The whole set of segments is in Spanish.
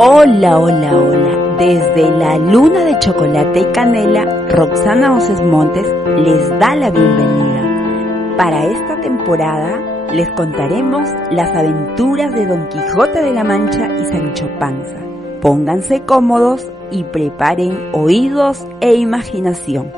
Hola, hola, hola. Desde la luna de chocolate y canela, Roxana Oses Montes les da la bienvenida. Para esta temporada les contaremos las aventuras de Don Quijote de la Mancha y Sancho Panza. Pónganse cómodos y preparen oídos e imaginación.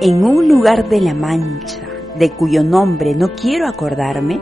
En un lugar de la Mancha, de cuyo nombre no quiero acordarme,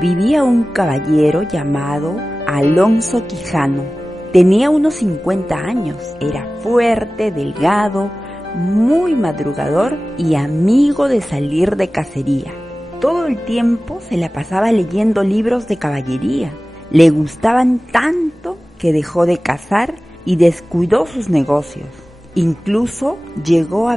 vivía un caballero llamado Alonso Quijano Tenía unos 50 años, era fuerte, delgado, muy madrugador y amigo de salir de cacería. Todo el tiempo se la pasaba leyendo libros de caballería. Le gustaban tanto que dejó de cazar y descuidó sus negocios. Incluso llegó a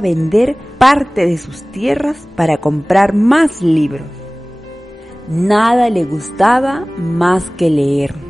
vender parte de sus tierras para comprar más libros. Nada le gustaba más que leer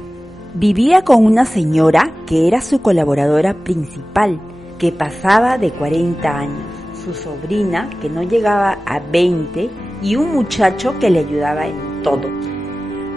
Vivía con una señora que era su colaboradora principal, que pasaba de 40 años, su sobrina que no llegaba a 20 y un muchacho que le ayudaba en todo.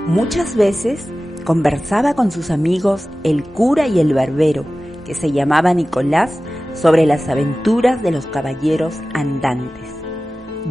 Muchas veces conversaba con sus amigos el cura y el barbero, que se llamaba Nicolás, sobre las aventuras de los caballeros andantes.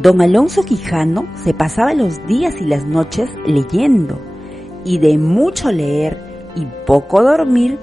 Don Alonso Quijano se pasaba los días y las noches leyendo, y de mucho leer y poco dormir,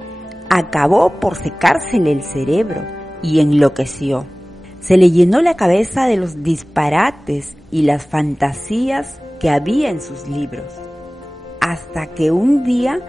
acabó por secársele el cerebro y enloqueció. Se le llenó la cabeza de los disparates y las fantasías que había en sus libros, hasta que un día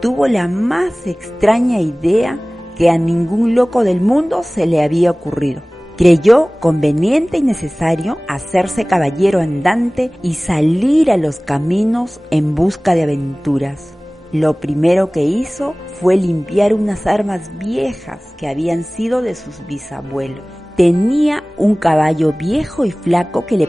tuvo la más extraña idea que a ningún loco del mundo se le había ocurrido. Creyó conveniente y necesario hacerse caballero andante y salir a los caminos en busca de aventuras. Lo primero que hizo fue limpiar unas armas viejas que habían sido de sus bisabuelos. Tenía un caballo viejo y flaco que le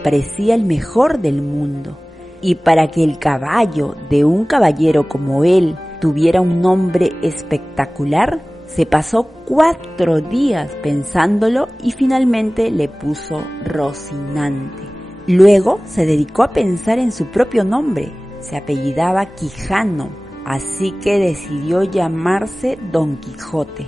parecía el mejor del mundo. Y para que el caballo de un caballero como él tuviera un nombre espectacular, se pasó cuatro días pensándolo y finalmente le puso Rocinante. Luego se dedicó a pensar en su propio nombre. Se apellidaba Quijano así que decidió llamarse Don Quijote.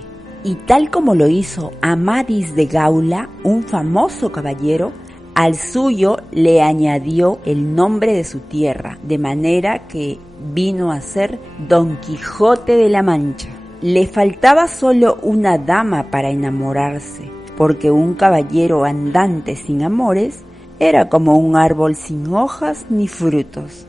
Y tal como lo hizo Amadis de Gaula, un famoso caballero, al suyo le añadió el nombre de su tierra, de manera que vino a ser Don Quijote de la Mancha. Le faltaba solo una dama para enamorarse, porque un caballero andante sin amores era como un árbol sin hojas ni frutos.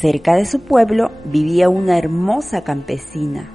Cerca de su pueblo vivía una hermosa campesina,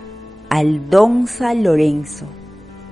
Aldonza Lorenzo.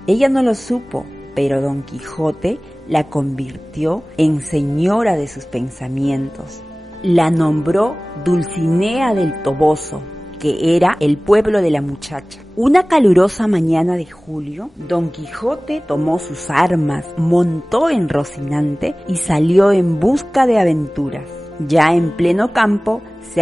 Ella no lo supo, pero Don Quijote la convirtió en señora de sus pensamientos. La nombró Dulcinea del Toboso, que era el pueblo de la muchacha. Una calurosa mañana de julio, Don Quijote tomó sus armas, montó en Rocinante y salió en busca de aventuras. Ya en pleno campo, se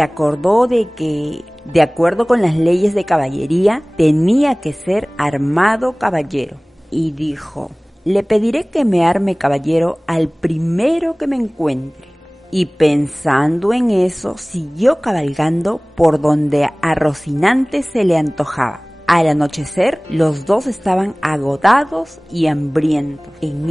acordó de que, de acuerdo con las leyes de caballería, tenía que ser armado caballero. Y dijo, le pediré que me arme caballero al primero que me encuentre. Y pensando en eso, siguió cabalgando por donde a Rocinante se le antojaba. Al anochecer, los dos estaban agotados y hambrientos. En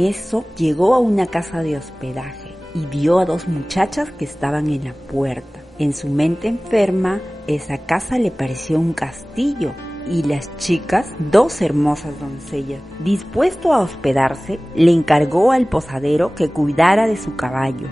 eso llegó a una casa de hospedaje y vio a dos muchachas que estaban en la puerta. En su mente enferma, esa casa le pareció un castillo y las chicas dos hermosas doncellas. Dispuesto a hospedarse, le encargó al posadero que cuidara de su caballo,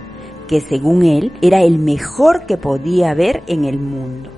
que según él era el mejor que podía haber en el mundo.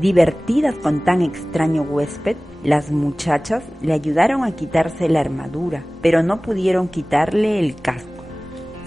Divertidas con tan extraño huésped, las muchachas le ayudaron a quitarse la armadura, pero no pudieron quitarle el casco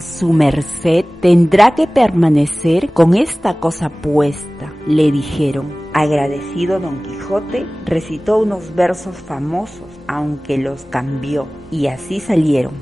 su merced tendrá que permanecer con esta cosa puesta, le dijeron. Agradecido don Quijote recitó unos versos famosos, aunque los cambió, y así salieron.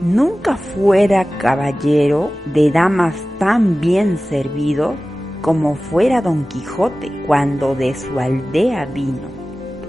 Nunca fuera caballero de damas tan bien servido como fuera don Quijote cuando de su aldea vino.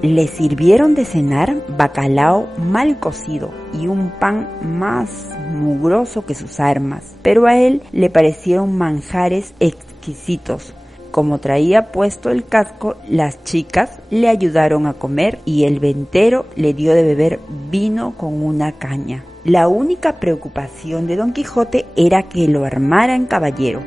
Le sirvieron de cenar bacalao mal cocido y un pan más mugroso que sus armas, pero a él le parecieron manjares exquisitos, como traía puesto el casco, las chicas le ayudaron a comer y el ventero le dio de beber vino con una caña. La única preocupación de Don Quijote era que lo armara en caballero,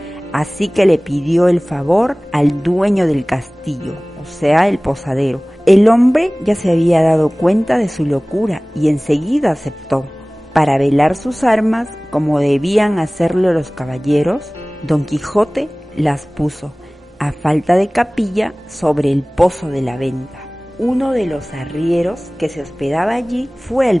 así que le pidió el favor al dueño del castillo, o sea, el posadero. El hombre ya se había dado cuenta de su locura y enseguida aceptó. Para velar sus armas, como debían hacerlo los caballeros, Don Quijote las puso, a falta de capilla, sobre el pozo de la venta uno de los arrieros que se hospedaba allí fue al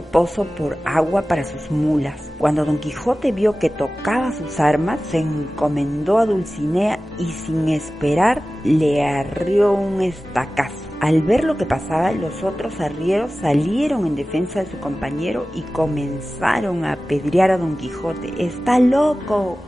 pozo por agua para sus mulas. Cuando don Quijote vio que tocaba sus armas, se encomendó a Dulcinea y sin esperar le arrió un estacazo. Al ver lo que pasaba, los otros arrieros salieron en defensa de su compañero y comenzaron a apedrear a don Quijote. ¡Está loco!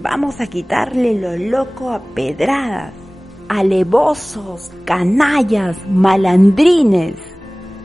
Vamos a quitarle lo loco a pedradas alevosos, canallas, malandrines,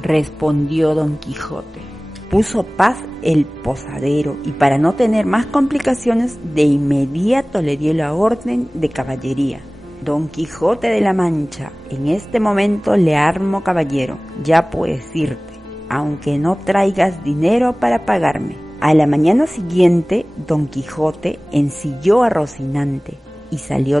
respondió don Quijote. Puso paz el posadero y para no tener más complicaciones de inmediato le dio la orden de caballería. Don Quijote de la Mancha, en este momento le armo caballero, ya puedes irte, aunque no traigas dinero para pagarme. A la mañana siguiente, don Quijote ensilló a Rocinante, y salió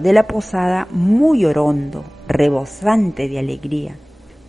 de la posada muy orondo, rebosante de alegría.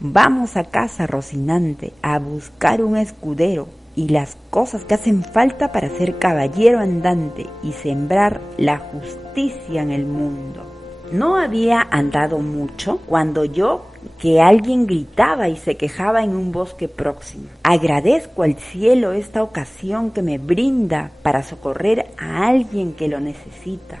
Vamos a casa, Rocinante, a buscar un escudero y las cosas que hacen falta para ser caballero andante y sembrar la justicia en el mundo. No había andado mucho cuando yo que alguien gritaba y se quejaba en un bosque próximo. Agradezco al cielo esta ocasión que me brinda para socorrer a alguien que lo necesita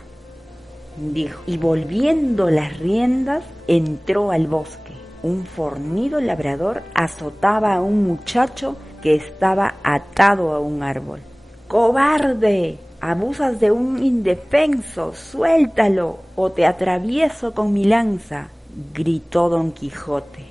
dijo, y volviendo las riendas entró al bosque. Un fornido labrador azotaba a un muchacho que estaba atado a un árbol. ¡Cobarde! Abusas de un indefenso, suéltalo o te atravieso con mi lanza, gritó don Quijote.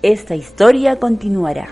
Esta historia continuará.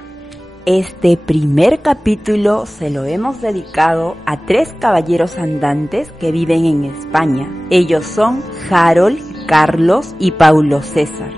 Este primer capítulo se lo hemos dedicado a tres caballeros andantes que viven en España. Ellos son Harold, Carlos y Paulo César.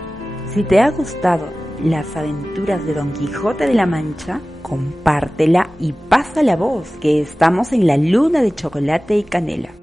Si te ha gustado las aventuras de Don Quijote de la Mancha, compártela y pasa la voz que estamos en la luna de chocolate y canela.